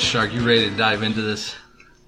Shark, you ready to dive into this?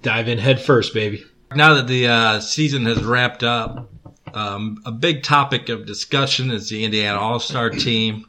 Dive in head first, baby. Now that the uh, season has wrapped up, um, a big topic of discussion is the Indiana All Star team.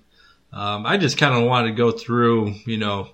Um, I just kind of wanted to go through, you know,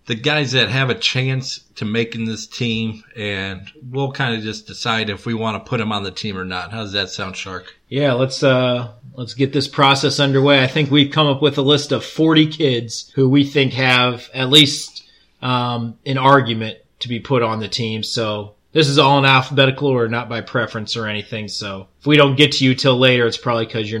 the guys that have a chance to making this team, and we'll kind of just decide if we want to put them on the team or not. How does that sound, Shark? Yeah, let's uh let's get this process underway. I think we've come up with a list of 40 kids who we think have at least um, an argument to be put on the team. So this is all in alphabetical order, not by preference or anything. So if we don't get to you till later, it's probably because your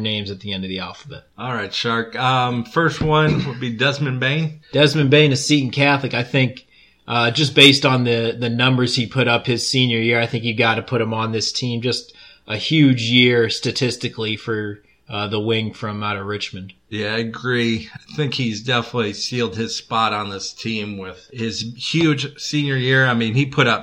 name's at the end of the alphabet. All right, Shark. Um, first one would be Desmond Bane. Desmond Bane is Seton Catholic. I think uh, just based on the the numbers he put up his senior year, I think you got to put him on this team. Just a huge year statistically for uh, the wing from out of Richmond. Yeah, I agree. I think he's definitely sealed his spot on this team with his huge senior year. I mean, he put up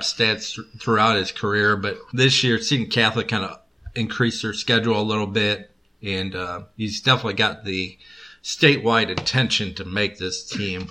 stats th- throughout his career, but this year, Seton Catholic kind of increased their schedule a little bit, and uh, he's definitely got the statewide attention to make this team.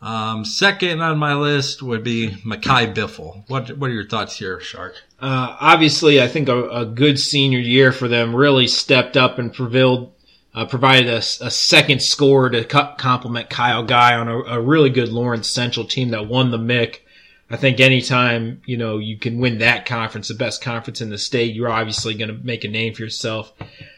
Um, second on my list would be Makai Biffle. What What are your thoughts here, Shark? Uh, obviously, I think a, a, good senior year for them really stepped up and prevailed, uh, provided a, a, second score to co- complement Kyle Guy on a, a, really good Lawrence Central team that won the MIC. I think anytime, you know, you can win that conference, the best conference in the state, you're obviously going to make a name for yourself.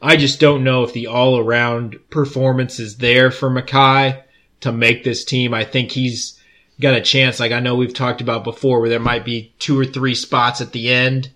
I just don't know if the all around performance is there for Makai to make this team. I think he's got a chance. Like I know we've talked about before, where there might be two or three spots at the end,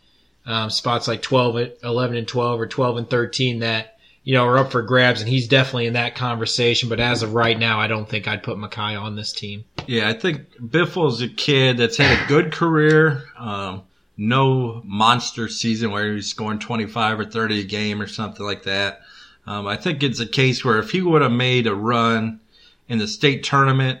um, spots like 12, 11 and 12 or 12 and 13 that, you know, are up for grabs. And he's definitely in that conversation. But as of right now, I don't think I'd put Makai on this team. Yeah. I think Biffle's a kid that's had a good career. Um, no monster season where he's scoring 25 or 30 a game or something like that. Um, I think it's a case where if he would have made a run in the state tournament,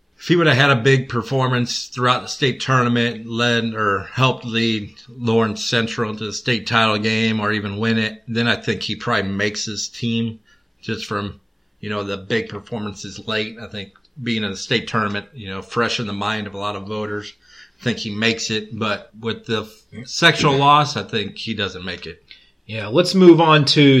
if he would have had a big performance throughout the state tournament, led or helped lead Lawrence Central to the state title game or even win it, then I think he probably makes his team just from, you know, the big performances late. I think being in the state tournament, you know, fresh in the mind of a lot of voters. I think he makes it, but with the sectional loss, I think he doesn't make it. Yeah, let's move on to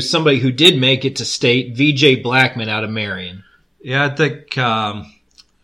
somebody who did make it to state, VJ Blackman out of Marion. Yeah, I think um,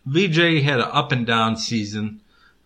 VJ had an up and down season.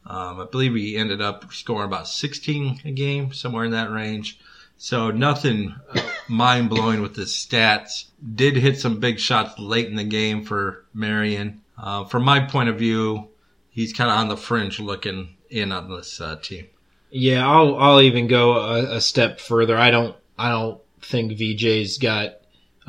Um, I believe he ended up scoring about 16 a game, somewhere in that range. So nothing uh, mind blowing with his stats. Did hit some big shots late in the game for Marion. Uh, from my point of view, he's kind of on the fringe looking in on this uh, team. Yeah, I'll I'll even go a, a, step further. I don't I don't think VJ's got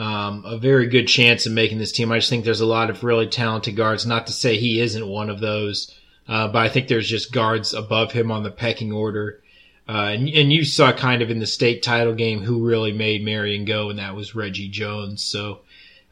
um, a very good chance of making this team. I just think there's a lot of really talented guards. Not to say he isn't one of those, uh, but I think there's just guards above him on the pecking order. Uh, and, and, you saw kind of in the state title game who really made Marion go, and that was Reggie Jones. So,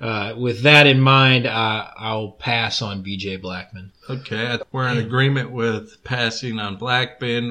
uh, with that in mind, uh, I'll pass on VJ Blackman. Okay, we're in agreement with passing on Blackman.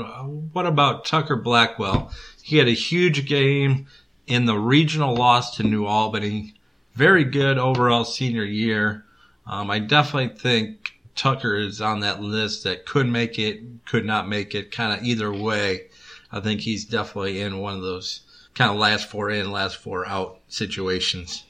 What about Tucker Blackwell? He had a huge game in the regional loss to New Albany. Very good overall senior year. Um, I definitely think Tucker is on that list that could make it, could not make it, kind of either way. I think he's definitely in one of those kind of last four in, last four out situations.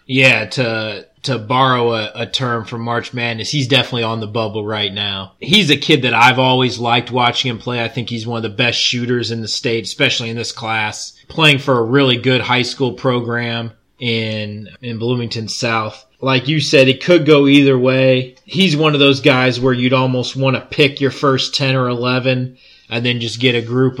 Yeah, to to borrow a, a, term from March Madness, he's definitely on the bubble right now. He's a kid that I've always liked watching him play. I think he's one of the best shooters in the state, especially in this class. Playing for a really good high school program in in Bloomington South. Like you said, it could go either way. He's one of those guys where you'd almost want to pick your first ten or eleven, and then just get a group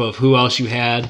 of who else you had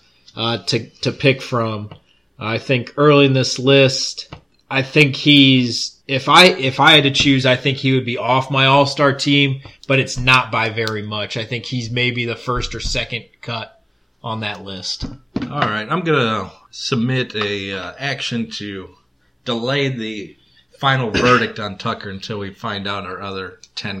uh, to to pick from. I think early in this list, I think he's if I if I had to choose, I think he would be off my All Star team, but it's not by very much. I think he's maybe the first or second cut on that list. All right, I'm gonna submit a uh, action to delay the final verdict on Tucker until we find out our other ten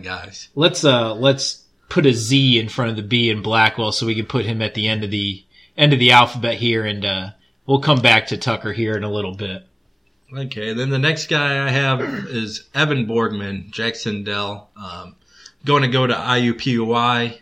guys. Let's uh let's put a Z in front of the B in Blackwell so we can put him at the end of the end of the alphabet here, and uh, we'll come back to Tucker here in a little bit. Okay, then the next guy I have is Evan Borgman, Jac-Cen-Del. Um, going to go to IUPUI.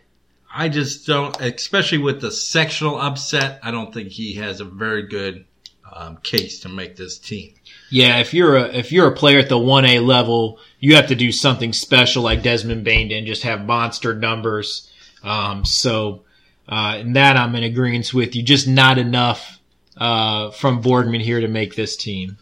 I just don't, especially with the sectional upset, I don't think he has a very good um, case to make this team. Yeah, if you're a if you're a player at the one A level, you have to do something special like Desmond Bane and just have monster numbers. Um, so uh, in that I'm in agreement with you. Just not enough uh, from Boardman here to make this team.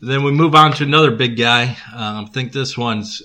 Then we move on to another big guy. Um, I think this one's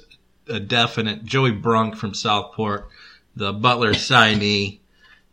a definite. Joey Brunk from Southport, the Butler signee.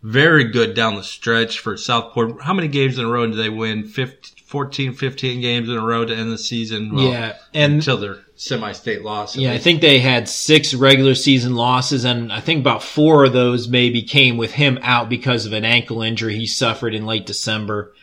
Very good down the stretch for Southport. How many games in a row did they win? 15, 14, 15 games in a row to end the season? Well, yeah. And until their semi-state loss. Yeah, I think they had six regular season losses and I think about four of those maybe came with him out because of an ankle injury he suffered in late December.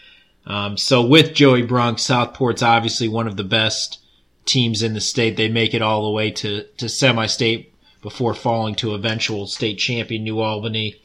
Um, so with Joey Brunk, Southport's obviously one of the best teams in the state. They make it all the way to, to semi-state before falling to eventual state champion New Albany.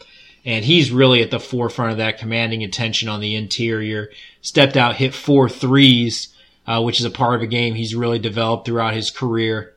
And he's really at the forefront of that commanding attention on the interior. Stepped out, hit four threes, uh, which is a part of a game he's really developed throughout his career,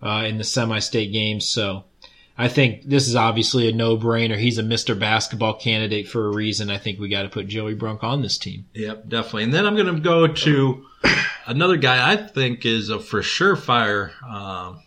uh, in the semi-state games. So, I think this is obviously a no-brainer. He's a Mr. Basketball candidate for a reason. I think we got to put Joey Brunk on this team. Yep, definitely. And then I'm going to go to another guy I think is a for sure fire um,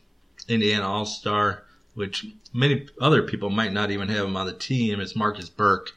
Indiana All Star, which many other people might not even have him on the team. Is Marcus Burke.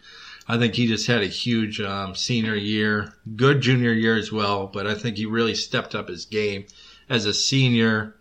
I think he just had a huge um, senior year, good junior year as well. But I think he really stepped up his game as a senior,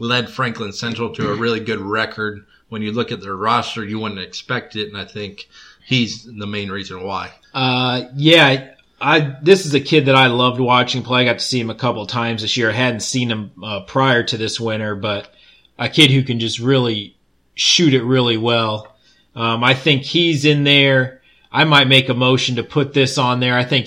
led Franklin Central to a really good record when you look at their roster, you wouldn't expect it, and I think he's the main reason why. Uh, yeah, I this is a kid that I loved watching play. I got to see him a couple times this year. I hadn't seen him uh, prior to this winter, but a kid who can just really shoot it really well. Um, I think he's in there. I might make a motion to put this on there. I think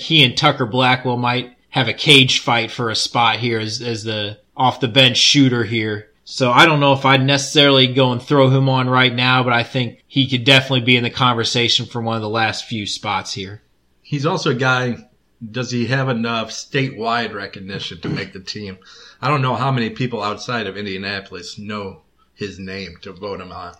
he and Tucker Blackwell might have a cage fight for a spot here as, as the off the bench shooter here. So I don't know if I'd necessarily go and throw him on right now, but I think he could definitely be in the conversation for one of the last few spots here. He's also a guy, does he have enough statewide recognition to make the team? I don't know how many people outside of Indianapolis know his name to vote him on.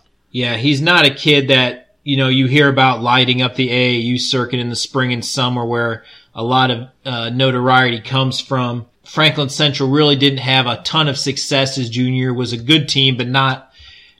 Yeah, he's not a kid that, you know, you hear about lighting up the AAU circuit in the spring and summer where a lot of uh, notoriety comes from. Franklin Central really didn't have a ton of success his junior. Was a good team, but not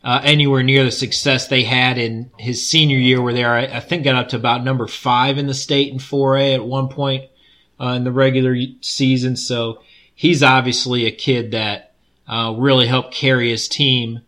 uh, anywhere near the success they had in his senior year, where they are, I think, got up to about number five in the state in 4A at one point uh, in the regular season. So he's obviously a kid that uh, really helped carry his team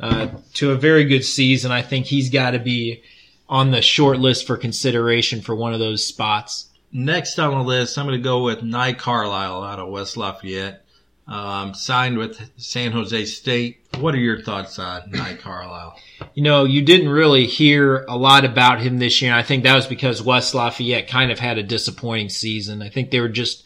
uh, to a very good season. I think he's got to be on the short list for consideration for one of those spots. Next on the list, I'm going to go with Nai Carlisle out of West Lafayette. Um, signed with San Jose State. What are your thoughts on Nai Carlisle? You know, you didn't really hear a lot about him this year. I think that was because West Lafayette kind of had a disappointing season. I think they were just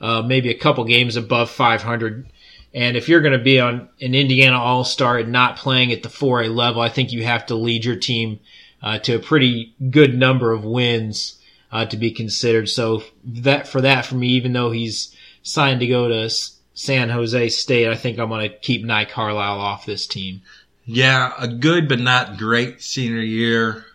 uh, maybe a couple games above 500. And if you're going to be on an Indiana All Star and not playing at the 4A level, I think you have to lead your team uh, to a pretty good number of wins uh, to be considered. So that for that for me, even though he's signed to go to San Jose State, I think I'm going to keep Nai Carlisle off this team. Yeah, a good but not great senior year.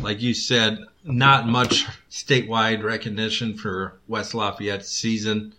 Like you said, not much statewide recognition for West Lafayette's season.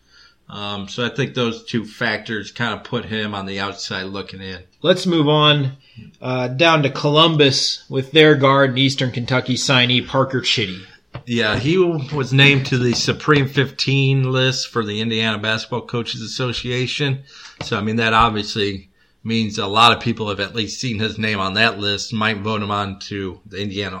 Um, so I think those two factors kind of put him on the outside looking in. Let's move on uh, down to Columbus with their guard and Eastern Kentucky signee Parker Chitty. Yeah, he was named to the Supreme 15 list for the Indiana Basketball Coaches Association. So, I mean, that obviously means a lot of people have at least seen his name on that list, might vote him on to the Indiana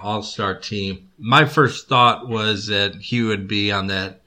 All-Star team. My first thought was that he would be on that,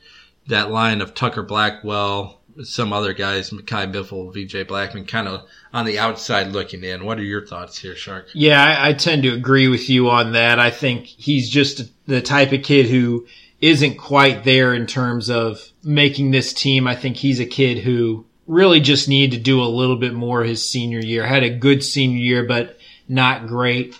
that line of Tucker Blackwell, some other guys, Makai Biffle, VJ Blackman, kind of on the outside looking in. What are your thoughts here, Shark? Yeah, I, I, tend to agree with you on that. I think he's just the type of kid who isn't quite there in terms of making this team. I think he's a kid who really just needed to do a little bit more his senior year. Had a good senior year, but not great.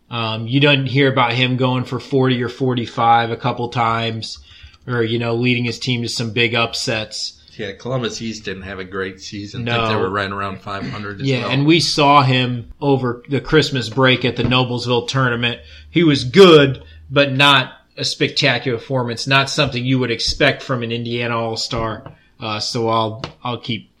Um, you don't hear about him going for 40 or 45 a couple times or, you know, leading his team to some big upsets. Yeah, Columbus East didn't have a great season. No. They were right around 500 as Yeah, well. and we saw him over the Christmas break at the Noblesville tournament. He was good, but not a spectacular performance. Not something you would expect from an Indiana All Star. Uh, so I'll I'll keep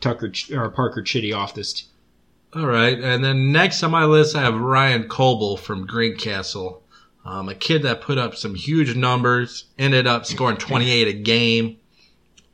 Tucker or Parker Chitty off this. T- All right, and then next on my list, I have Ryan Coble from Greencastle, um, a kid that put up some huge numbers, ended up scoring 28 a game.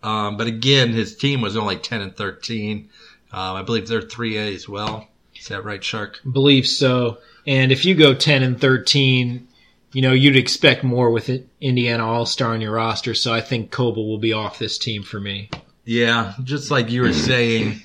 Um, but again, his team was only 10 and 13. Um, I believe they're 3A as well. Is that right, Shark? believe so. And if you go ten and thirteen, you know you'd expect more with it, Indiana All Star on your roster. So I think Coble will be off this team for me. Yeah, just like you were saying,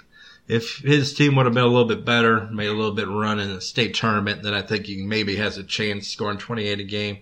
if his team would have been a little bit better, made a little bit run in the state tournament, then I think he maybe has a chance scoring 28 a game.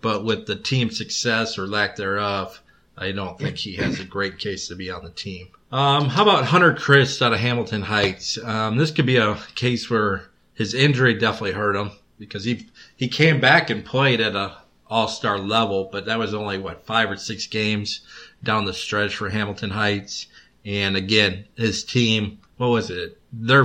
But with the team success or lack thereof, I don't think he has a great case to be on the team. Um, how about Hunter Chris out of Hamilton Heights? Um, this could be a case where his injury definitely hurt him because he he came back and played at a all star level, but that was only what five or six games down the stretch for Hamilton Heights. And again, his team, what was it? Their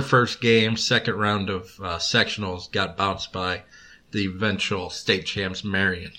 first game, second round of uh, sectionals, got bounced by the eventual state champs Marion.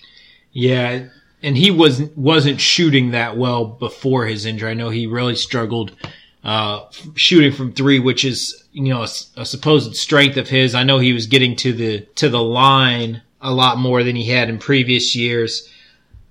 Yeah, and he wasn't wasn't shooting that well before his injury. I know he really struggled uh, shooting from three, which is you know a, a supposed strength of his. I know he was getting to the to the line a lot more than he had in previous years,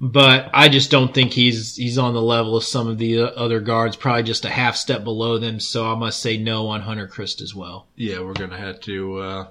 but I just don't think he's he's on the level of some of the other guards. Probably just a half step below them. So I must say no on Hunter Christ as well. Yeah, we're gonna have to uh,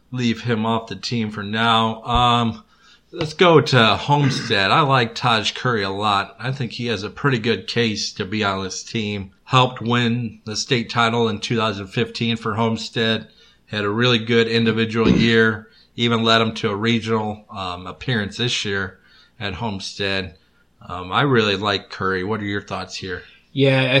leave him off the team for now. Um, let's go to Homestead. I like Taj Curry a lot. I think he has a pretty good case to be on this team. Helped win the state title in 2015 for Homestead. Had a really good individual year. Even led him to a regional um, appearance this year at Homestead. Um, I really like Curry. What are your thoughts here? Yeah, I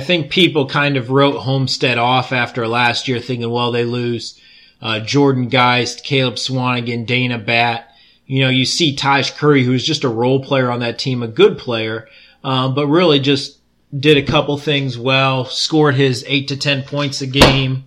think people kind of wrote Homestead off after last year, thinking, well, they lose uh, Jordan Geist, Caleb Swanigan, Dana Bat. You know, you see Taj Curry, who's just a role player on that team, a good player, um, but really just did a couple things well, scored his eight to ten points a game,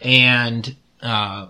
and uh,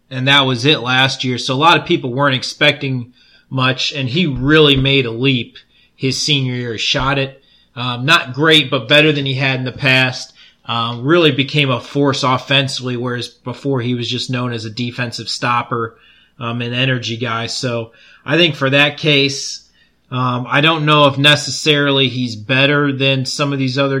and that was it last year. So a lot of people weren't expecting much, and he really made a leap his senior year. Shot it um, not great, but better than he had in the past. Um, really became a force offensively, whereas before he was just known as a defensive stopper um, and energy guy. So I think for that case, um, I don't know if necessarily he's better than some of these other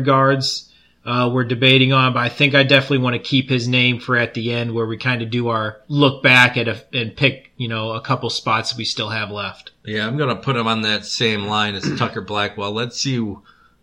guards uh, we're debating on, but I think I definitely want to keep his name for at the end where we kind of do our look back at a, and pick, you know, a couple spots we still have left. Yeah, I'm gonna put him on that same line as Tucker Blackwell. Let's see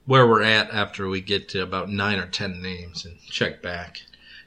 where we're at after we get to about nine or ten names and check back.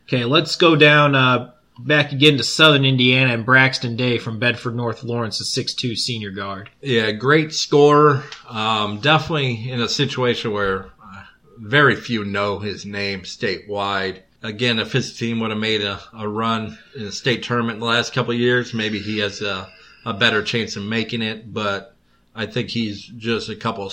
Okay, let's go down uh, back again to Southern Indiana and Braxton Day from Bedford North Lawrence, a 6'2 senior guard. Yeah, great scorer. Um, definitely in a situation where uh, very few know his name statewide. Again, if his team would have made a, a run in the state tournament in the last couple of years, maybe he has a, a better chance of making it. But I think he's just a couple of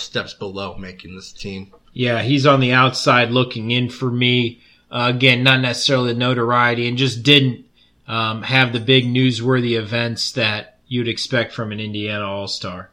steps below making this team. Yeah, he's on the outside looking in for me. Uh, again, not necessarily the notoriety and just didn't um, have the big newsworthy events that you'd expect from an Indiana All Star.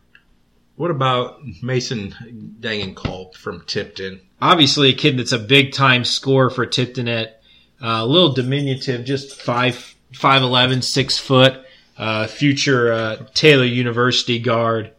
What about Mason Dangenkolb from Tipton? Obviously, a kid that's a big time scorer for Tipton at uh, a little diminutive, just five five eleven, six foot, uh, future uh, Taylor University guard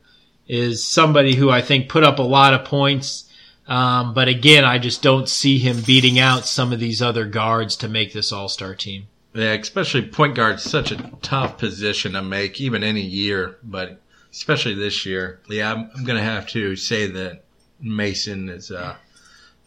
is somebody who I think put up a lot of points. Um, but again, I just don't see him beating out some of these other guards to make this All Star team. Yeah, especially point guard's such a tough position to make, even any year, but especially this year. Yeah, I'm, I'm going to have to say that Mason is uh,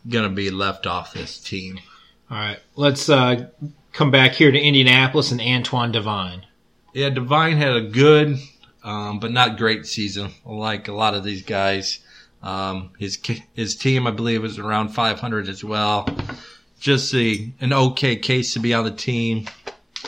going to be left off this team. All right, let's uh, come back here to Indianapolis and Antoine Devine. Yeah, Divine had a good, um, but not great season, like a lot of these guys. Um, his his team, I believe, was around 500 as well. Just a, an okay case to be on the team.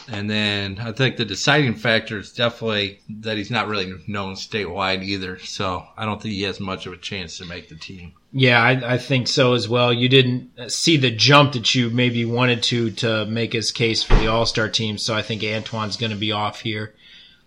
And then I think the deciding factor is definitely that he's not really known statewide either. So I don't think he has much of a chance to make the team. Yeah, I, I think so as well. You didn't see the jump that you maybe wanted to to make his case for the All Star team. So I think Antoine's going to be off here.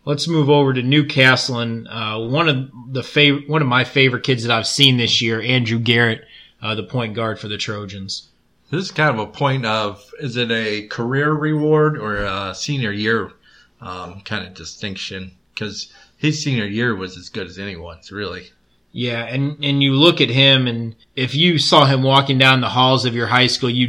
Let's move over to Newcastle and uh, one of the fav- one of my favorite kids that I've seen this year, Andrew Garrett, uh, the point guard for the Trojans. This is kind of a point of is it a career reward or a senior year um, kind of distinction? Because his senior year was as good as anyone's, really. Yeah, and and you look at him, and if you saw him walking down the halls of your high school, you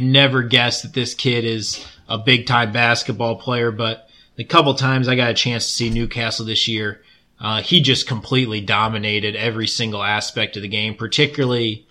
never guess that this kid is a big time basketball player. But the couple times I got a chance to see Newcastle this year, uh, he just completely dominated every single aspect of the game, particularly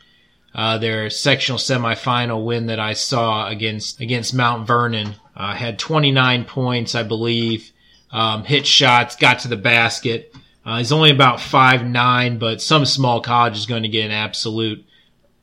uh, their sectional semifinal win that I saw against against Mount Vernon uh, had 29 points, I believe. Um, hit shots, got to the basket. Uh, he's only about five nine, but some small college is going to get an absolute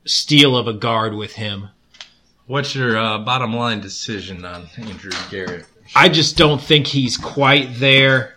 steal of a guard with him. What's your uh, bottom line decision on Andrew Garrett? I just don't think he's quite there.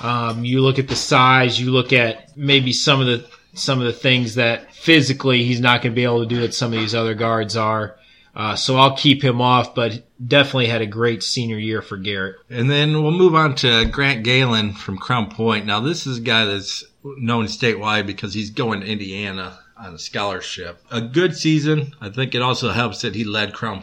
Um, you look at the size, you look at maybe some of the some of the things that physically he's not going to be able to do that some of these other guards are. Uh, so I'll keep him off, but definitely had a great senior year for Garrett. And then we'll move on to Grant Gelon from Crown Point. Now this is a guy that's known statewide because he's going to Indiana on a scholarship. A good season. I think it also helps that he led Crown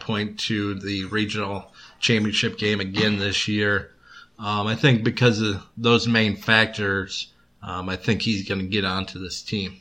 Point to the regional championship game again this year. Um, I think because of those main factors, um, I think he's going to get onto this team.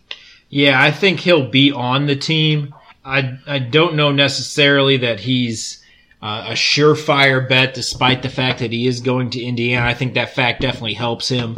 Yeah, I think he'll be on the team. I I don't know necessarily that he's uh, a surefire bet, despite the fact that he is going to Indiana. I think that fact definitely helps him.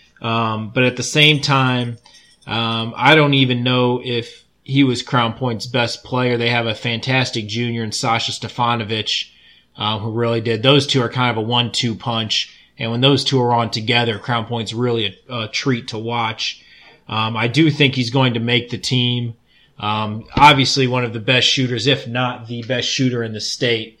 Um, but at the same time, um, I don't even know if he was Crown Point's best player. They have a fantastic junior in Sasha Stefanovic, uh, who really did. Those two are kind of a one-two punch. And when those two are on together, Crown Point's really a, a treat to watch. Um, I do think he's going to make the team. Um, obviously, one of the best shooters, if not the best shooter in the state.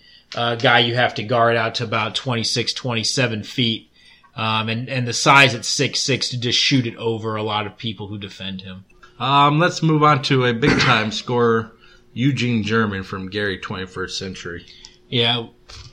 A uh, guy you have to guard out to about 26, 27 feet. Um, and, and the size at six six to just shoot it over a lot of people who defend him. Um, let's move on to a big time scorer, Eugene German from Gary 21st Century. Yeah,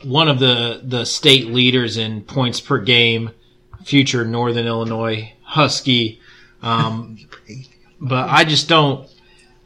one of the, the state leaders in points per game, future Northern Illinois Husky. Um, but I just don't.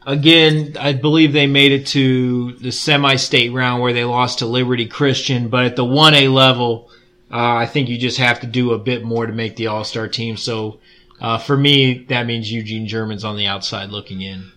Again, I believe they made it to the semi-state round where they lost to Liberty Christian. But at the one A level, uh, I think you just have to do a bit more to make the All Star team. So uh, for me, that means Eugene German's on the outside looking in.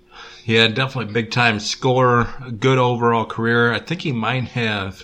Yeah, definitely a big time scorer, good overall career. I think he might have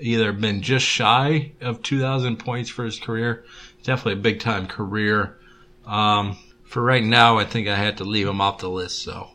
either been just shy of 2,000 points for his career. Definitely a big time career. Um, for right now, I think I had to leave him off the list. So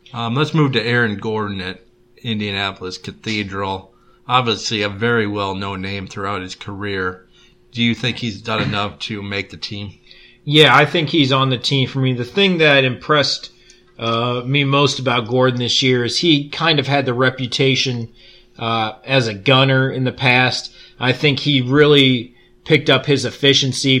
um, let's move to Eron Gordon at Indianapolis Cathedral. Obviously, a very well known name throughout his career. Do you think he's done enough to make the team? Yeah, I think he's on the team for me. The thing that impressed uh, me most about Gordon this year is he kind of had the reputation uh, as a gunner in the past. I think he really picked up his efficiency,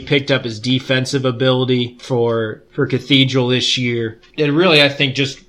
picked up his defensive ability for for Cathedral this year. and really, I think, just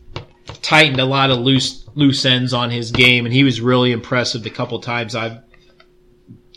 tightened a lot of loose loose ends on his game, and he was really impressive the couple times I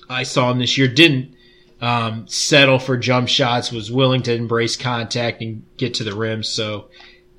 I saw him this year. Didn't um, settle for jump shots, was willing to embrace contact and get to the rim. So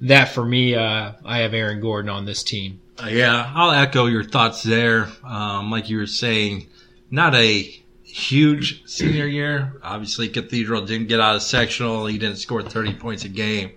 that for me, uh, I have Eron Gordon on this team. Uh, yeah, I'll echo your thoughts there. Um, like you were saying, not a huge senior year. Obviously, Cathedral didn't get out of sectional. He didn't score 30 points a game,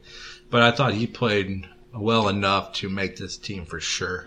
but I thought he played well enough to make this team for sure.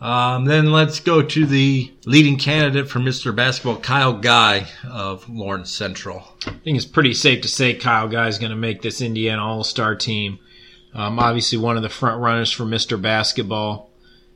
Um, then let's go to the leading candidate for Mr. Basketball, Kyle Guy of Lawrence Central. I think it's pretty safe to say Kyle Guy is going to make this Indiana All Star team. Um, obviously, one of the front runners for Mr. Basketball.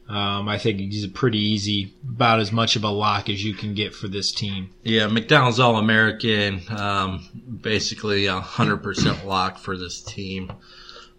Um, I think he's a pretty easy, about as much of a lock as you can get for this team. Yeah, McDonald's All American, um, basically a hundred percent lock for this team.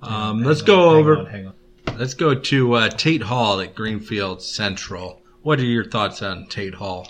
Um, let's go over. on, hang on. Let's go to uh, Tate Hall at Greenfield Central. What are your thoughts on Tate Hall?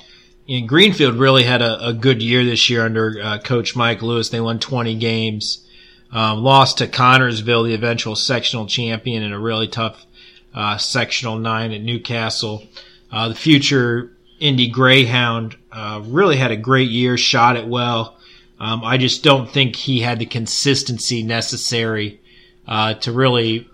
And Greenfield really had a, a good year this year under uh, Coach Mike Lewis. They won 20 games, um, lost to Connersville, the eventual sectional champion, in a really tough uh, sectional nine at Newcastle. Uh, the future Indy Greyhound uh, really had a great year, shot it well. Um, I just don't think he had the consistency necessary uh, to really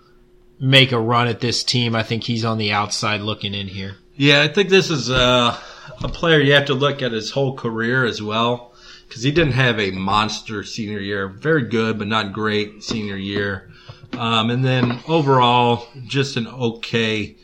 make a run at this team. I think he's on the outside looking in here. Yeah, I think this is a, a player you have to look at his whole career as well because he didn't have a monster senior year. Very good, but not great senior year. Um, and then overall, just an okay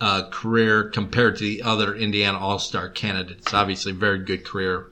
uh, career compared to the other Indiana All Star candidates. Obviously, very good career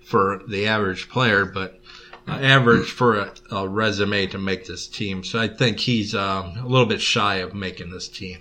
for the average player, but uh, average for a, a, resume to make this team. So I think he's uh, a little bit shy of making this team.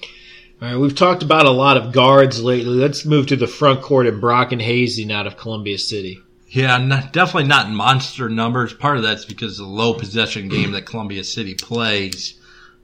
All right, we've talked about a lot of guards lately. Let's move to the front court and Brachen Hazen out of Columbia City. Yeah, not, definitely not monster numbers. Part of that's because of the low possession game that Columbia City plays.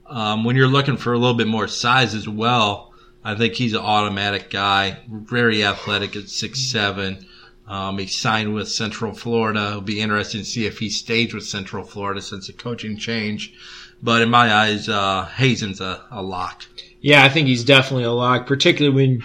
Um, when you're looking for a little bit more size as well, I think he's an automatic guy, very athletic at six seven. Um, he signed with Central Florida. It'll be interesting to see if he stays with Central Florida since the coaching change. But in my eyes, uh, Hazen's a, a lock. Yeah, I think he's definitely a lock, particularly when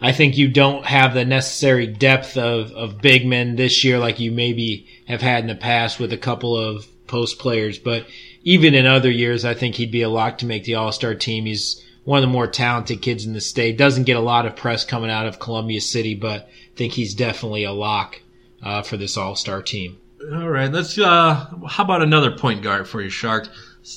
I think you don't have the necessary depth of, of big men this year like you maybe have had in the past with a couple of post players. But even in other years, I think he'd be a lock to make the All Star team. He's one of the more talented kids in the state. Doesn't get a lot of press coming out of Columbia City, but I think he's definitely a lock uh, for this All Star team. All right, let's. Uh, how about another point guard for you, Shark? Let's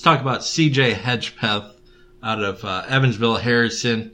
talk about C.J. Hedgepeth out of uh, Evansville Harrison.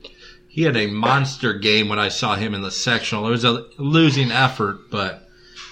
He had a monster game when I saw him in the sectional. It was a losing effort, but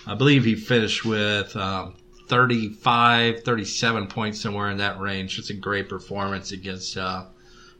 I believe he finished with um, 35, 37 points somewhere in that range. It's a great performance against uh,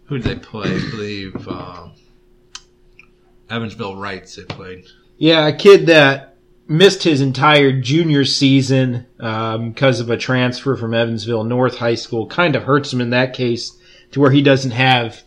who did they play? I believe uh, Evansville Reitz they played. Yeah, a kid that missed his entire junior season um, because of a transfer from Evansville North High School. Kind of hurts him in that case to where he doesn't have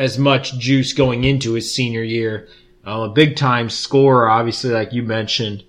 as much juice going into his senior year. Uh, a big time scorer, obviously, like you mentioned.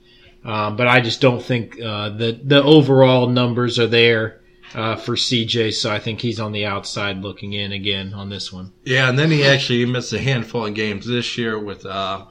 Um, but I just don't think uh, the the overall numbers are there uh, for CJ, so I think he's on the outside looking in again on this one. Yeah, and then he actually missed a handful of games this year with uh,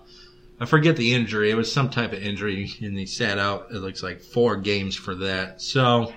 I forget the injury. It was some type of injury, and he sat out. It looks like four games for that. So,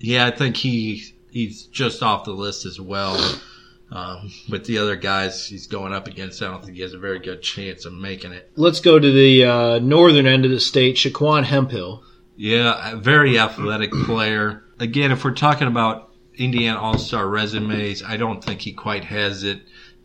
yeah, I think he he's just off the list as well. Um, with the other guys he's going up against, I don't think he has a very good chance of making it. Let's go to the uh, northern end of the state, Shaquan Hemphill. Yeah, a very athletic player again, if we're talking about Indiana All Star resumes, I don't think he quite has it.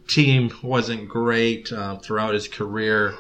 Team wasn't great uh, throughout his career.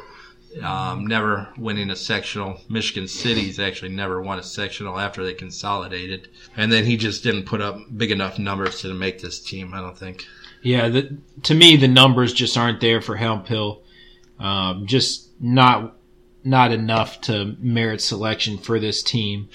Um, never winning a sectional. Michigan City's actually never won a sectional after they consolidated, and then he just didn't put up big enough numbers to make this team. I don't think. Yeah, the, to me the numbers just aren't there for Hemphill. Um, just not not enough to merit selection for this team.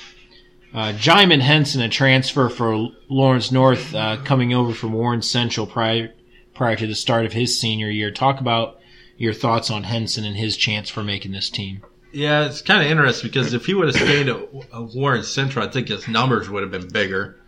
Uh, Jyman Henson, a transfer for Lawrence North, uh, coming over from Warren Central prior prior to the start of his senior year. Talk about your thoughts on Henson and his chance for making this team. Yeah, it's kind of interesting because if he would have stayed at Warren Central, I think his numbers would have been bigger.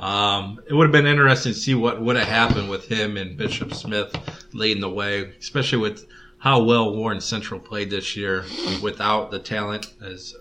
Um, it would have been interesting to see what would have happened with him and Bishop Smith leading the way, especially with how well Warren Central played this year without the talent as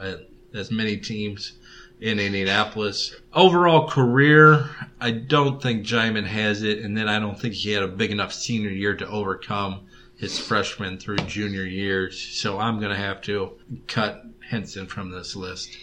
uh, as many teams in Indianapolis. Overall career, I don't think Jyman has it, and then I don't think he had a big enough senior year to overcome his freshman through junior years. So I'm going to have to cut Henson from this list.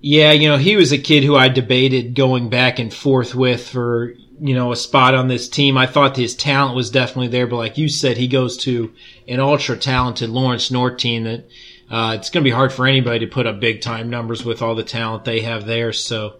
Yeah, you know, he was a kid who I debated going back and forth with for, you know, a spot on this team. I thought his talent was definitely there, but like you said, he goes to an ultra talented Lawrence North team that uh, it's going to be hard for anybody to put up big time numbers with all the talent they have there. So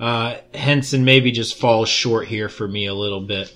uh, Henson maybe just falls short here for me a little bit.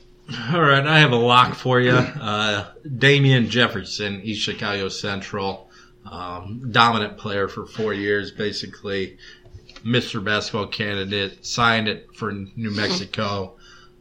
All right, I have a lock for you. Uh, Damian Jefferson, East Chicago Central, um, dominant player for four years, basically Mr. Basketball candidate, signed it for New Mexico.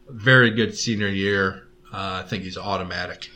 Very good senior year. Uh, I think he's automatic.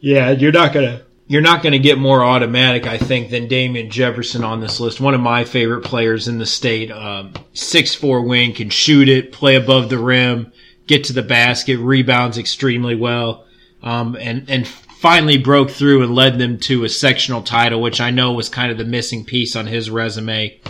Yeah, you're not gonna you're not to get more automatic, I think, than Damian Jefferson on this list. One of my favorite players in the state. Um, six four wing, can shoot it, play above the rim, get to the basket, rebounds extremely well, um, and and finally broke through and led them to a sectional title, which I know was kind of the missing piece on his resume.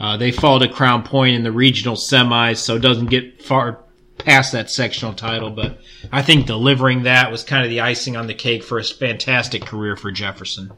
Uh, they fall to Crown Point in the regional semis, so it doesn't get far past that sectional title, but I think delivering that was kind of the icing on the cake for a fantastic career for Jefferson.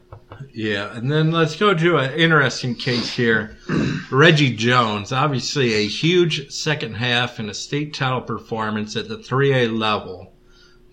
Yeah, and then let's go to an interesting case here. Reggie Jones, obviously a huge second half and a state title performance at the 3A level,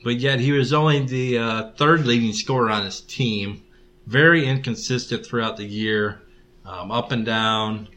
but yet he was only the uh, third leading scorer on his team. Very inconsistent throughout the year, um, up and down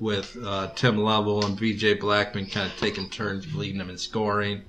with uh, Tim Lovell and VJ Blackman kind of taking turns leading him in scoring.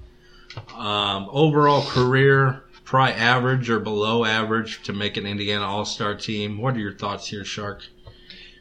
Um, overall career, probably average or below average to make an Indiana All Star team. What are your thoughts here, Shark?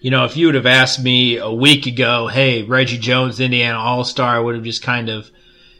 You know, if you would have asked me a week ago, hey, Reggie Jones, Indiana All Star, I would have just kind of,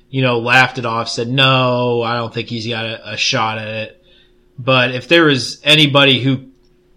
you know, laughed it off, said, no, I don't think he's got a, a shot at it. But if there was anybody who,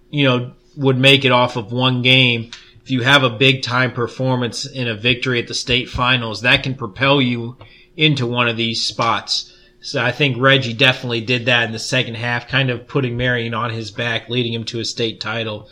you know, would make it off of one game, if you have a big time performance in a victory at the state finals, that can propel you into one of these spots. So I think Reggie definitely did that in the second half, kind of putting Marion on his back, leading him to a state title.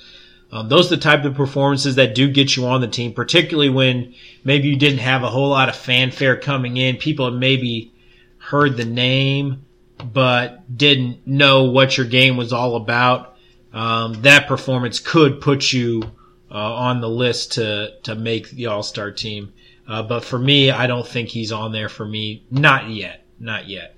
Um, those are the type of performances that do get you on the team, particularly when maybe you didn't have a whole lot of fanfare coming in. People had maybe heard the name, but didn't know what your game was all about. Um, that performance could put you on the list to to make the All Star team. Uh, but for me, I don't think he's on there for me. Not yet. Not yet.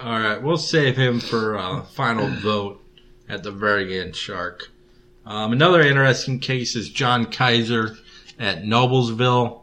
All right, we'll save him for uh, final vote at the very end. Shark. Um, another interesting case is John Kaiser at Noblesville.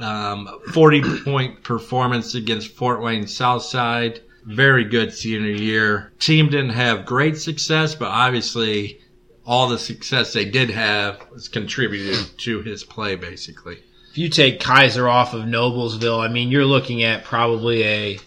Um, 40 point performance against Fort Wayne Southside. Very good senior year. Team didn't have great success, but obviously all the success they did have was contributed to his play, basically. If you take Kaiser off of Noblesville, I mean, you're looking at probably a,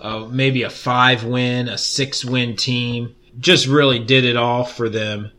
a maybe a five win, a six win team. Just really did it all for them,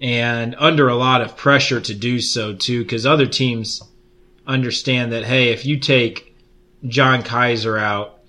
and under a lot of pressure to do so too, because other teams understand that hey, if you take John Kaiser out,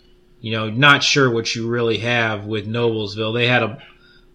you know, not sure what you really have with Noblesville. They had a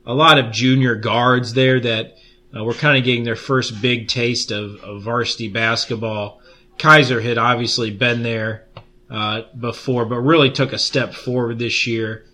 a lot of junior guards there that uh, were kind of getting their first big taste of, of, varsity basketball. Kaiser had obviously been there uh, before, but really took a step forward this year,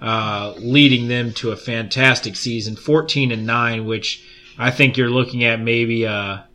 uh, leading them to a fantastic season, 14 and nine, which I think you're looking at maybe a,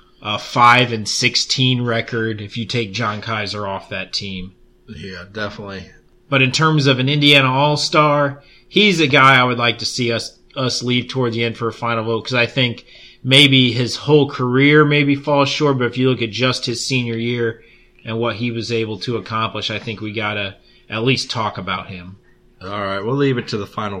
a five and 16 record if you take John Kaiser off that team. Yeah, definitely. But in terms of an Indiana All Star, he's a guy I would like to see us us leave toward the end for a final vote because I think maybe his whole career maybe falls short, but if you look at just his senior year and what he was able to accomplish, I think we gotta at least talk about him. All right, we'll leave it to the final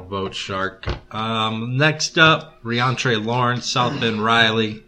vote, Shark. Um, next up, Riantre Lawrence, South Bend Riley.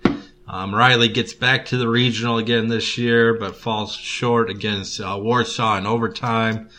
Um, Riley gets back to the regional again this year, but falls short against uh, Warsaw in overtime.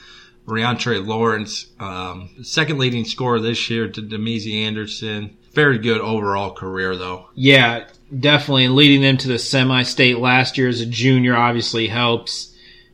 Riantre Lawrence, um, second leading scorer this year to Demezi Anderson. Very good overall career, though. Yeah, definitely. And leading them to the semi-state last year as a junior obviously helps.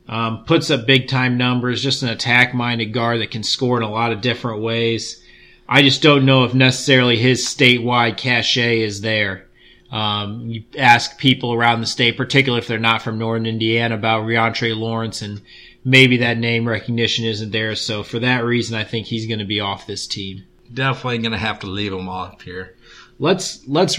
Um, puts up big time numbers. Just an attack-minded guard that can score in a lot of different ways. I just don't know if necessarily his statewide cachet is there. Um, you ask people around the state, particularly if they're not from Northern Indiana, about Riantre Lawrence, and maybe that name recognition isn't there. So for that reason, I think he's going to be off this team. Definitely going to have to leave him off here. Let's let's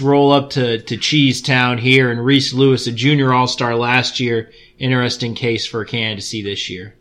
roll up to to Cheese Town here and Reese Lewis, a junior all star last year. Interesting case for candidacy this year.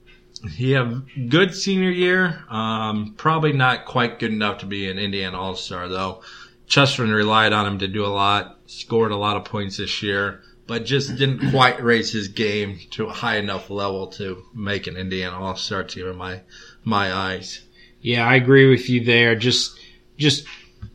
He had good senior year. Um, probably not quite good enough to be an Indiana All Star though. Chesterton relied on him to do a lot. Scored a lot of points this year but just didn't quite raise his game to a high enough level to make an Indiana All Star team in my my eyes. Yeah, I agree with you there. Just just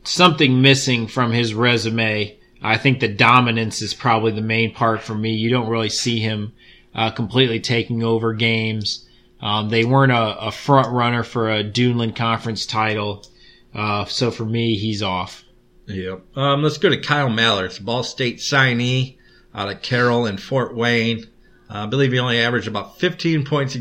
something missing from his resume. I think the dominance is probably the main part for me. You don't really see him uh, completely taking over games. Um, they weren't a, a, front runner for a Duneland Conference title. Uh, so for me, he's off. Yep. Um, let's go to Kyle Mallers, Ball State signee out of Carroll and Fort Wayne. Uh, I believe he only averaged about 15 points a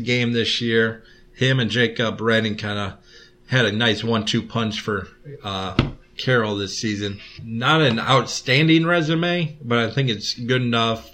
game this year. Him and Jacob Redding kind of had a nice one-two punch for uh, Carroll this season. Not an outstanding resume, but I think it's good enough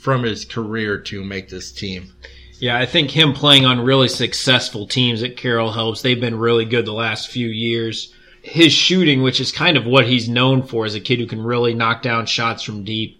from his career to make this team. Yeah, I think him playing on really successful teams at Carroll helps. They've been really good the last few years. His shooting, which is kind of what he's known for as a kid who can really knock down shots from deep,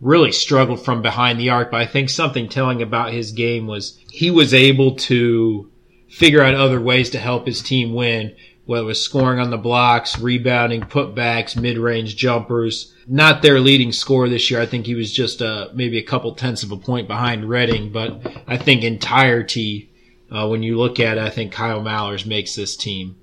really struggled from behind the arc. But I think something telling about his game was he was able to figure out other ways to help his team win, whether it was scoring on the blocks, rebounding, putbacks, mid-range jumpers. Not their leading scorer this year. I think he was just uh, maybe a couple tenths of a point behind Redding, but I think entirety, uh, when you look at it, I think Kyle Mallers makes this team.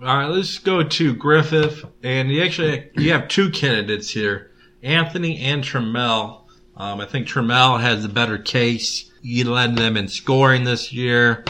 All right, let's go to Griffith, and you actually you have two candidates here, Anthony and Trammell. Um, I think Trammell has a better case. He led them in scoring this year.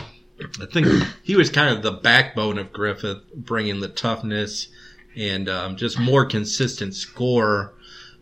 I think he was kind of the backbone of Griffith, bringing the toughness and um, just more consistent score.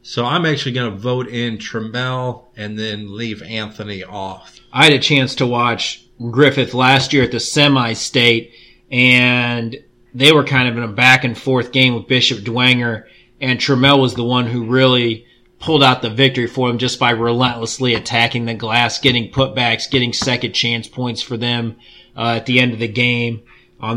So I'm actually going to vote in Trammell and then leave Anthony off. I had a chance to watch Griffith last year at the semi-state, and they were kind of in a back and forth game with Bishop Dwenger, and Trammell was the one who really pulled out the victory for them just by relentlessly attacking the glass, getting putbacks, getting second chance points for them uh, at the end of the game on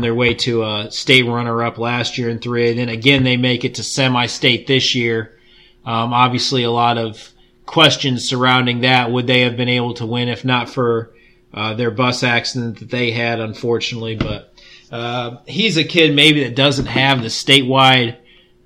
their way to a state runner-up last year in 3A. Then again, they make it to semi-state this year. Um, obviously, a lot of questions surrounding that. Would they have been able to win if not for uh, their bus accident that they had, unfortunately? But uh, he's a kid maybe that doesn't have the statewide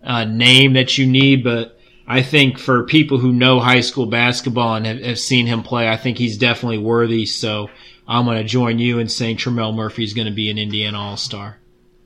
uh, name that you need, but I think for people who know high school basketball and have, have seen him play, I think he's definitely worthy. So I'm going to join you in saying Trammell Murphy is going to be an Indiana All Star.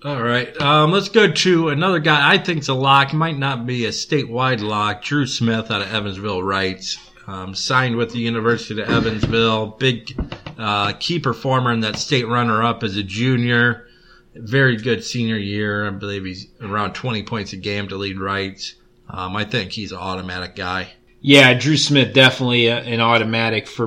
All right, um, let's go to another guy I think's a lock. Might not be a statewide lock. Drew Smith out of Evansville Reitz. Um, signed with the University of Evansville. Big uh, key performer in that state runner-up as a junior. Very good senior year. I believe he's around 20 points a game to lead Reitz. Um, I think he's an automatic guy. Yeah, Drew Smith definitely a, an automatic for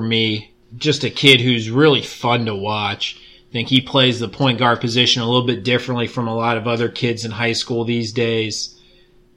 me. Just a kid who's really fun to watch. I think he plays the point guard position a little bit differently from a lot of other kids in high school these days.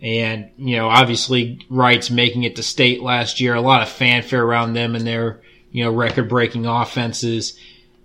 And, you know, obviously Reitz making it to state last year, a lot of fanfare around them and their, you know, record breaking offenses.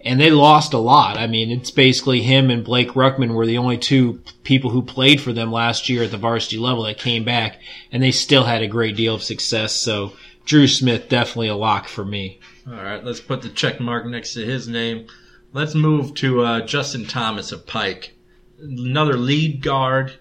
And they lost a lot. I mean, it's basically him and Blake Ruckman were the only two people who played for them last year at the varsity level that came back and they still had a great deal of success. So Drew Smith definitely a lock for me. All right, let's put the check mark next to his name. Let's move to uh, Justin Thomas of Pike, another lead guard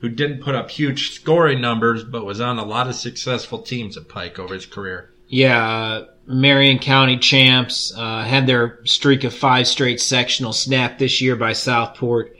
who didn't put up huge scoring numbers, but was on a lot of successful teams at Pike over his career. Yeah, uh, Marion County champs uh, had their streak of five straight sectional snapped this year by Southport.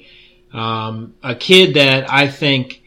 Um, a kid that I think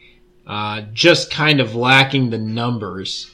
uh, just kind of lacking the numbers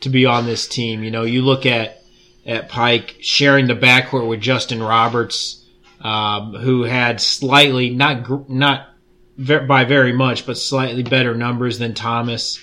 to be on this team. You know, you look at at Pike sharing the backcourt with Justin Roberts, um, who had slightly not not by very much, but slightly better numbers than Thomas.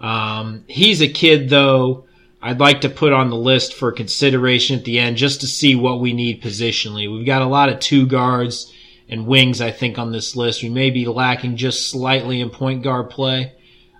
Um, he's a kid though. I'd like to put on the list for consideration at the end just to see what we need positionally. We've got a lot of two guards and wings, I think, on this list. We may be lacking just slightly in point guard play.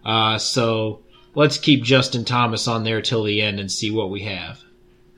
Uh, so let's keep Justin Thomas on there till the end and see what we have.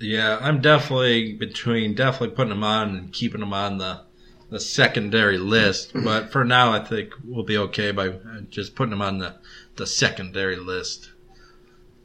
Yeah, I'm definitely between definitely putting him on and keeping him on the the secondary list. But for now, I think we'll be okay by just putting him on the the secondary list.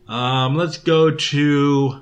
Um, let's go to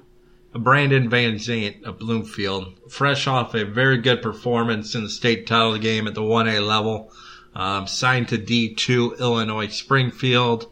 Brandon Van Zant of Bloomfield, fresh off a very good performance in the state title game at the 1A level. Um, signed to D2 Illinois Springfield.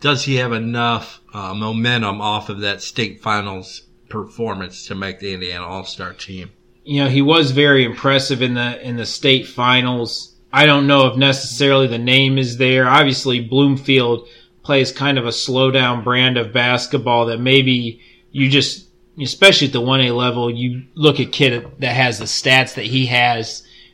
Does he have enough uh, momentum off of that state finals performance to make the Indiana All Star team? You know, he was very impressive in the in the state finals. I don't know if necessarily the name is there. Obviously, Bloomfield plays kind of a slow down brand of basketball that maybe you just, especially at the 1A level, you look at kid that has the stats that he has,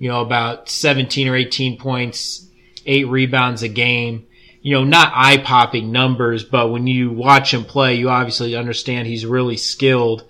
you know, about 17 or 18 points eight rebounds a game. You know, not eye popping numbers, but when you watch him play, you obviously understand he's really skilled.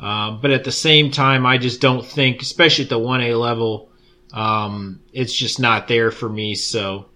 Um, but at the same time, I just don't think, especially at the 1A level, um, it's just not there for me. So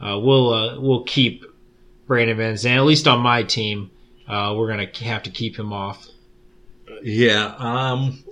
uh, we'll uh, we'll keep Brandon Van Zandt, at least on my team. Uh, we're gonna have to keep him off. Yeah. Um,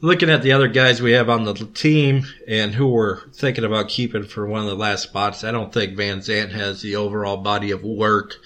looking at the other guys we have on the team and who we're thinking about keeping for one of the last spots, I don't think Van Zant has the overall body of work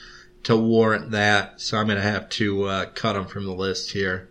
to warrant that. So I'm going to have to uh, cut him from the list here.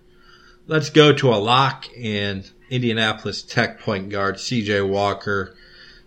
Let's go to a lock and Indianapolis Tech point guard CJ Walker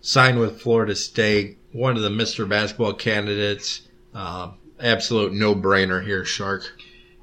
signed with Florida State, one of the Mr. Basketball candidates. Uh, absolute no brainer here, Shark.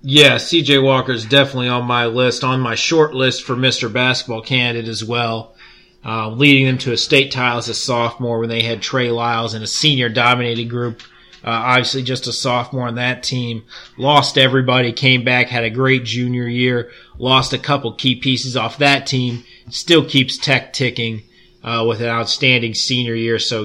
Yeah, CJ Walker is definitely on my list, on my short list for Mr. Basketball candidate as well. Uh, leading them to a state title as a sophomore when they had Trey Lyles and a senior dominated group. Uh, obviously, just a sophomore on that team. Lost everybody, came back, had a great junior year, lost a couple key pieces off that team, still keeps Tech ticking uh, with an outstanding senior year. So,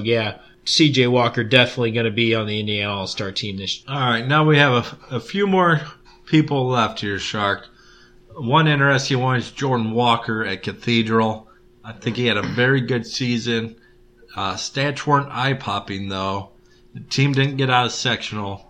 yeah, CJ Walker definitely going to be on the Indiana All Star team this year. All right, now we have a, a few more people left here, Shark. One interesting one is Jordan Walker at Cathedral. I think he had a very good season. Uh, stats weren't eye popping though. The team didn't get out of sectional.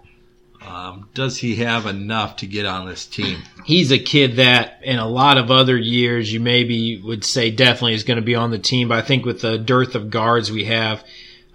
Um, does he have enough to get on this team? He's a kid that, in a lot of other years, you maybe would say definitely is going to be on the team. But I think with the dearth of guards we have,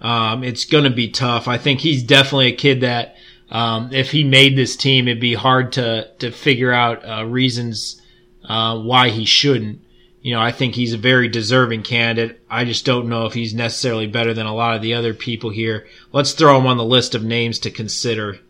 um, it's going to be tough. I think he's definitely a kid that um, if he made this team, it'd be hard to to figure out uh, reasons uh, why he shouldn't. You know, I think he's a very deserving candidate. I just don't know if he's necessarily better than a lot of the other people here. Let's throw him on the list of names to consider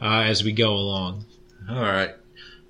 uh, as we go along. All right.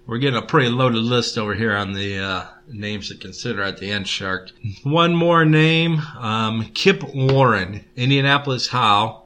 We're getting a pretty loaded list over here on the uh, names to consider at the end, Shark. One more name, um, Kip Warren, Indianapolis Howe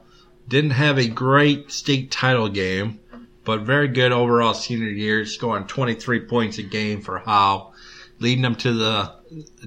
didn't have a great state title game, but very good overall senior year, scoring 23 points a game for Howe, leading them to the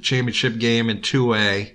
championship game in 2A.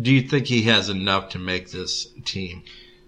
Do you think he has enough to make this team?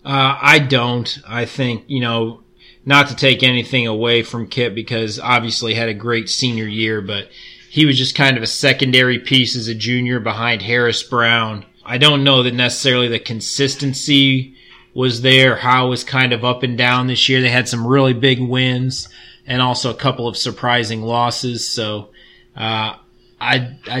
Uh, I don't. I think, you know, not to take anything away from Kip because obviously had a great senior year, but he was just kind of a secondary piece as a junior behind Harris Brown. I don't know that necessarily the consistency was there. Howe was kind of up and down this year. They had some really big wins and also a couple of surprising losses. So, uh, I, I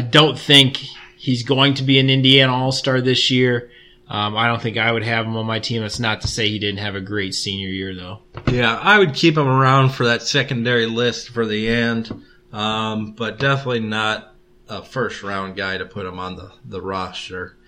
don't think he's going to be an Indiana All Star this year. Um, I don't think I would have him on my team. That's not to say he didn't have a great senior year, though. Yeah, I would keep him around for that secondary list for the end, um, but definitely not a first round guy to put him on the, the roster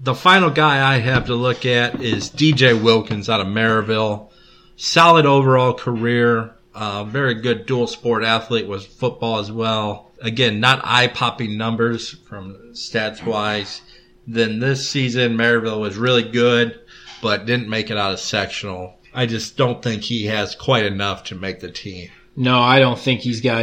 the final guy I have to look at is DJ Wilkins out of Maryville. Solid overall career, uh, very good dual sport athlete with football as well. Again, not eye popping numbers from stats wise. Then this season, Maryville was really good, but didn't make it out of sectional. I just don't think he has quite enough to make the team. No, I don't think he's got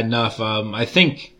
enough. Um, I think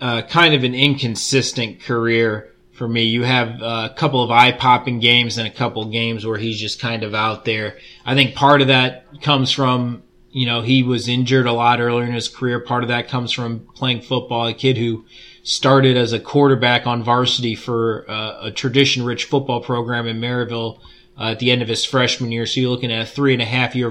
uh, kind of an inconsistent career for me. You have a couple of eye popping games and a couple games where he's just kind of out there. I think part of that comes from, you know, he was injured a lot earlier in his career. Part of that comes from playing football. A kid who started as a quarterback on varsity for uh, a tradition rich football program in Maryville uh, at the end of his freshman year. So you're looking at a three and a half year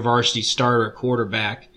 varsity starter quarterback.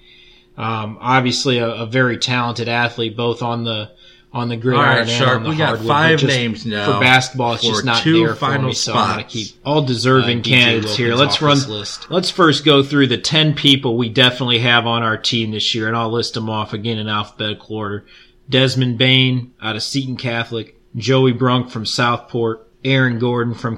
Um, obviously a, a very talented athlete, both on the on the gridiron All right, Sharp. the we got hardwood, five just names now for basketball. It's just not two there final for me, so I'm gonna keep all deserving Uh, candidates here. Let's run. this list. Let's first go through the ten people we definitely have on our team this year, and I'll list them off again in alphabetical order. Desmond Bane out of Seton Catholic, Joey Brunk from Southport, Eron Gordon from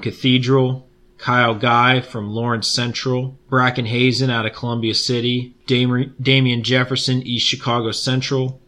Cathedral, Kyle Guy from Lawrence Central, Brachen Hazen out of Columbia City, Dam- Damian Jefferson, East Chicago Central,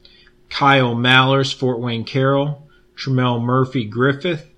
Kyle Mallers, Fort Wayne Carroll, Tremel Murphy Griffith,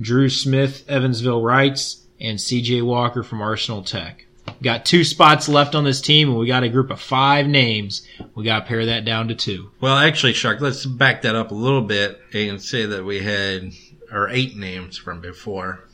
Drew Smith, Evansville Reitz, and CJ Walker from Arsenal Tech. Got two spots left on this team, and we got a group of five names. We got to pare that down to two. Well, actually, Shark, let's back that up a little bit and say that we had our eight names from before.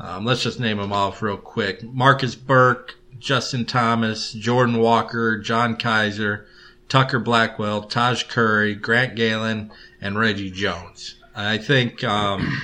Um, let's just name them off real quick. Marcus Burke, Justin Thomas, Jordan Walker, John Kaiser, Tucker Blackwell, Taj Curry, Grant Gelon, and Reggie Jones. I think um,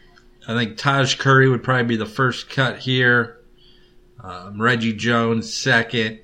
I think Taj Curry would probably be the first cut here. Um, Reggie Jones second,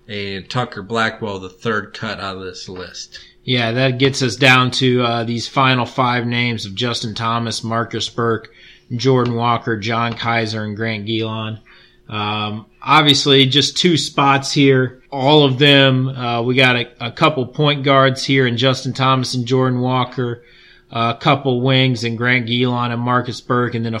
and Tucker Blackwell the third cut out of this list. Yeah, that gets us down to uh, these final five names of Justin Thomas, Marcus Burke, Jordan Walker, John Kaiser, and Grant Gelon. Um, obviously, just two spots here. All of them, uh, we got a, a, couple point guards here in Justin Thomas and Jordan Walker, a couple wings in Grant Gelon and Marcus Burke, and then a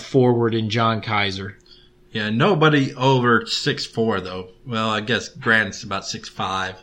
forward in John Kaiser. Yeah, nobody over six four though. Well, I guess Grant's about six five,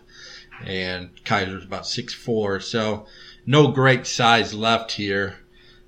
and Kaiser's about six four. So no great size left here.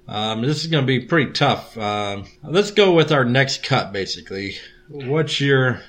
Um, this is going to be pretty tough. Um, let's go with our next cut, basically. What's your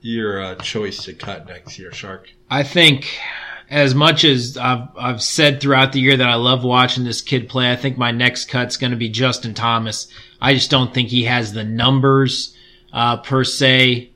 your uh, choice to cut next year, Shark? I think as much as I've, I've said throughout the year that I love watching this kid play, I think my next cut's going to be Justin Thomas. I just don't think he has the numbers uh, per se.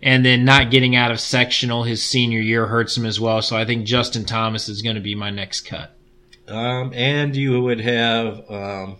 And then not getting out of sectional his senior year hurts him as well. So I think Justin Thomas is going to be my next cut. Um, and you would have um,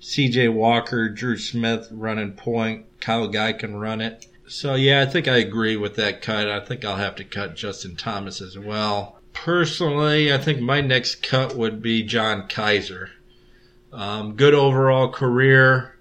C.J. Walker, Drew Smith running point. Kyle Guy can run it. So yeah, I think I agree with that cut. I think I'll have to cut Justin Thomas as well. Personally, I think my next cut would be John Kaiser. Um, good overall career,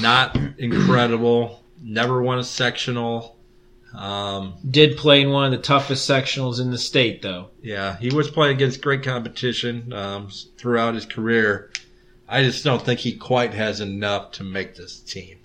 not incredible. Never won a sectional. Um, Did play in one of the toughest sectionals in the state, though. Yeah, he was playing against great competition um, throughout his career. I just don't think he quite has enough to make this team.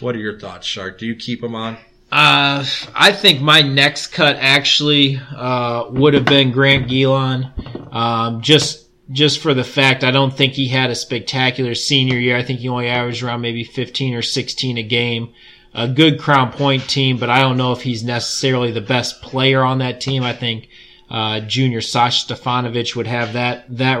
What are your thoughts, Shark? Do you keep him on? Uh, I think my next cut actually uh, would have been Grant Gelon. Um, just just for the fact I don't think he had a spectacular senior year. I think he only averaged around maybe 15 or 16 a game a good Crown Point team, but I don't know if he's necessarily the best player on that team. I think uh, Junior Sasha Stefanovic would have that that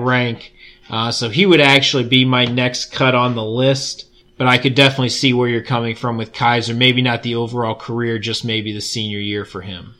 rank, uh, so he would actually be my next cut on the list. But I could definitely see where you're coming from with Kaiser. Maybe not the overall career, just maybe the senior year for him.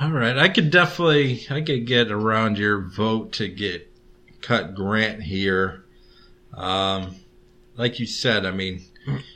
All right, I could definitely I could get around your vote to get cut Grant here. Um, like you said, I mean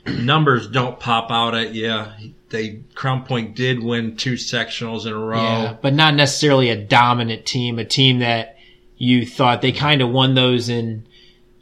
numbers don't pop out at you. They Crown Point did win two sectionals in a row, yeah, but not necessarily a dominant team. A team that you thought they kind of won those in.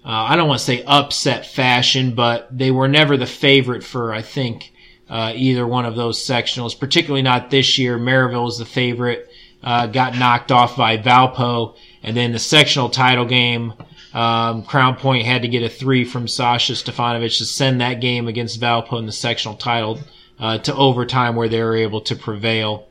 Uh, I don't want to say upset fashion, but they were never the favorite for I think uh, either one of those sectionals. Particularly not this year. Maryville was the favorite, uh, got knocked off by Valpo, and then the sectional title game. Um, Crown Point had to get a three from Sasha Stefanovic to send that game against Valpo in the sectional title uh, to overtime, where they were able to prevail.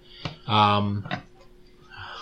Um,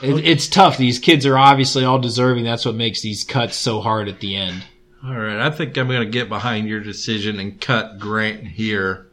it, it's tough. These kids are obviously all deserving. That's what makes these cuts so hard at the end. All right, I think I'm going to get behind your decision and cut Grant here.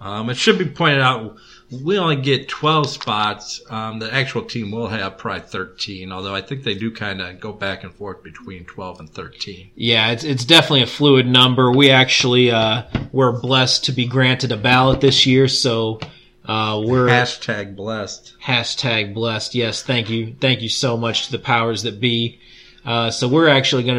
Um, it should be pointed out we only get 12 spots. Um, the actual team will have probably 13, although I think they do kind of go back and forth between 12 and 13. Yeah, it's, it's definitely a fluid number. We actually uh, were blessed to be granted a ballot this year, so uh, we're hashtag blessed. Hashtag blessed. Yes, thank you, thank you so much to the powers that be. Uh, so we're actually going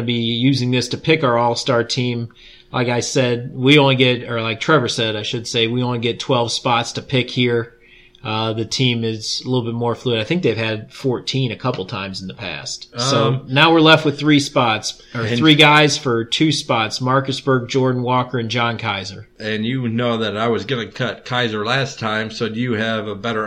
to be using this to pick our all-star team like I said, we only get, or like Trevor said, I should say, we only get 12 spots to pick here. Uh, the team is a little bit more fluid. I think they've had 14 a couple times in the past. Um, so now we're left with three spots, or three guys for two spots, Marcus Burke, Jordan Walker, and John Kaiser. And you know that I was going to cut Kaiser last time, so do you have a better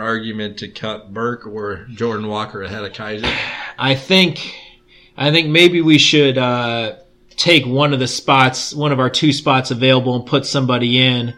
argument to cut Burke or Jordan Walker ahead of Kaiser? I think, I think maybe we should, uh, take one of the spots, one of our two spots available and put somebody in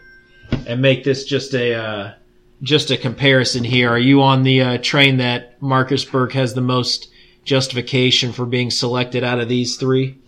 and make this just a, uh, just a comparison here. Are you on the uh, train that Marcus Burke has the most justification for being selected out of these three?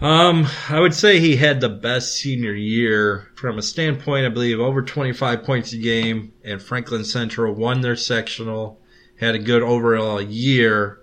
Um, I would say he had the best senior year from a standpoint, I believe, over 25 points a game, and Franklin Central won their sectional, had a good overall year.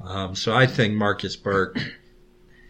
Um, so I think Marcus Burke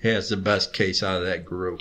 has the best case out of that group.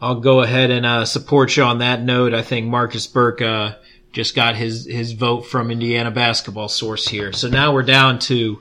I'll go ahead and uh, support you on that note. I think Marcus Burke uh, just got his his vote from Indiana basketball source here. So now we're down to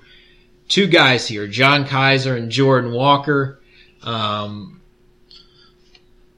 two guys here, John Kaiser and Jordan Walker. Um,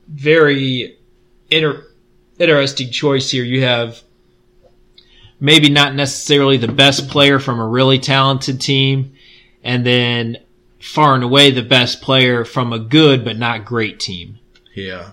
very inter- interesting choice here. You have maybe not necessarily the best player from a really talented team, and then far and away the best player from a good but not great team. Yeah.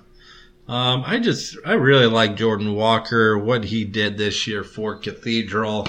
Um, I just, I really like Jordan Walker, what he did this year for Cathedral.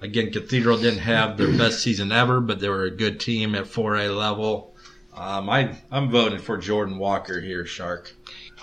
Again, Cathedral didn't have their best season ever, but they were a good team at 4A level. Um, I, I'm voting for Jordan Walker here, Shark.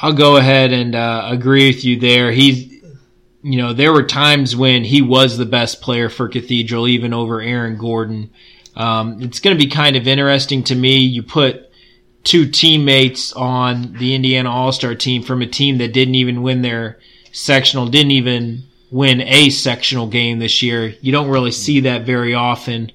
I'll go ahead and uh, agree with you there. He's, you know, there were times when he was the best player for Cathedral, even over Eron Gordon. Um, it's going to be kind of interesting to me. You put two teammates on the Indiana All Star team from a team that didn't even win their sectional, didn't even win a sectional game this year. You don't really see that very often.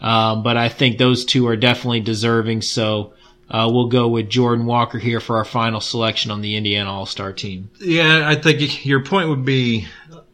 Um, but I think those two are definitely deserving. So uh, we'll go with Jordan Walker here for our final selection on the Indiana All Star team. Yeah, I think your point would be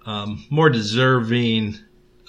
um, more deserving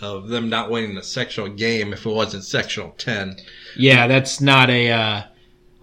of them not winning a sectional game if it wasn't sectional 10. Yeah, that's not a. Uh,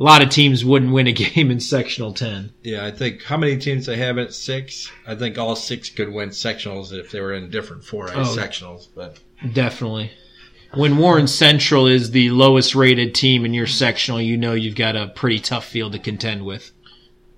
a lot of teams wouldn't win a game in sectional 10. Yeah, I think how many teams they have at six? I think all six could win sectionals if they were in different 4A oh, sectionals, but definitely when Warren Central is the lowest rated team in your sectional, you know you've got a pretty tough field to contend with.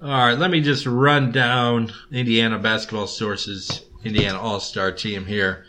All right, let me just run down Indiana basketball sources, Indiana All Star team here.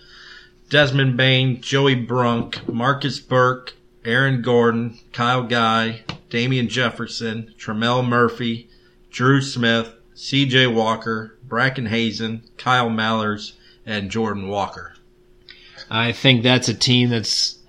Desmond Bane, Joey Brunk, Marcus Burke, Eron Gordon, Kyle Guy, Damian Jefferson, Tremel Murphy, Drew Smith, CJ Walker, Brachen Hazen, Kyle Mallers, and Jordan Walker. I think that's a team that's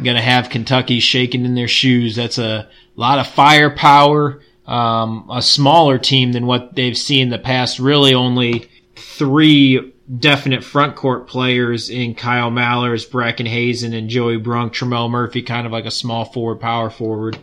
going to have Kentucky shaking in their shoes. That's a lot of firepower. Um, a smaller team than what they've seen in the past. Really, only three definite front court players in Kyle Mallers, Brachen Hazen, and Joey Brunk. Tremel Murphy, kind of like a small forward, power forward.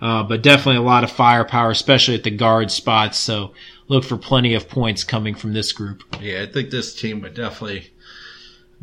Uh, but definitely a lot of firepower, especially at the guard spots. So look for plenty of points coming from this group. Yeah, I think this team would definitely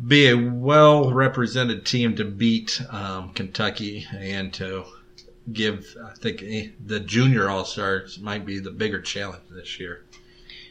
be a well represented team to beat um, Kentucky and to give, I think, eh, the junior All Stars might be the bigger challenge this year.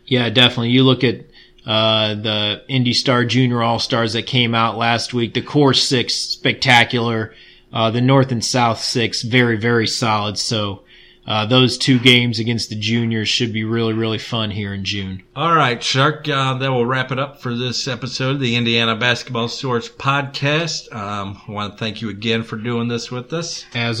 Yeah, definitely. You look at uh, the Indy Star Junior All Stars that came out last week. The Core Six, spectacular. Uh, the North and South Six, very, very solid. So uh, those two games against the juniors should be really, really fun here in June. All right, Shark. Uh, that will wrap it up for this episode of the Indiana Basketball Source podcast. Um, I want to thank you again for doing this with us. As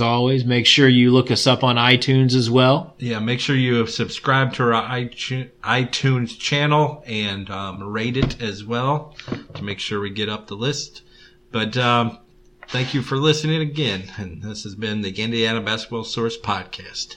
always, make sure you look us up on iTunes as well. Yeah, make sure you subscribe to our iTunes channel and um, rate it as well to make sure we get up the list. But um, Thank you for listening again. And this has been the Indiana Basketball Source Podcast.